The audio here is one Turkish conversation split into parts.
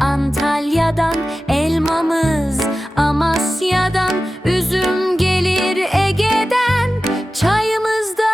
Antalya'dan elmamız Amasya'dan üzüm gelir Ege'den Çayımız da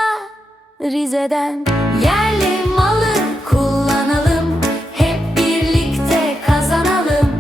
Rize'den. Yerli malı kullanalım Hep birlikte kazanalım.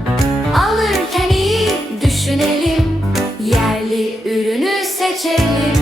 Alırken iyi düşünelim Yerli ürünü seçelim.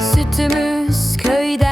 Sütümüz köyden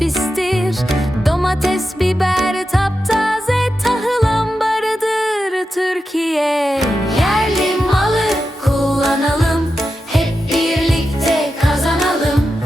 nefistir. Domates, biber, taptaze, tahıl ambarıdır Türkiye. Yerli malı kullanalım, hep birlikte kazanalım.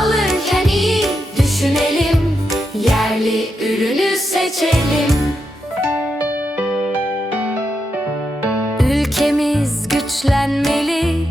Alırken iyi düşünelim, yerli ürünü seçelim. Ülkemiz güçlenmeli,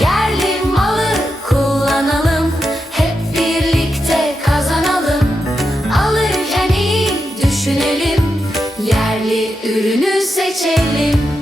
Yerli malı kullanalım, hep birlikte kazanalım. Alırken iyi düşünelim, yerli ürünü seçelim.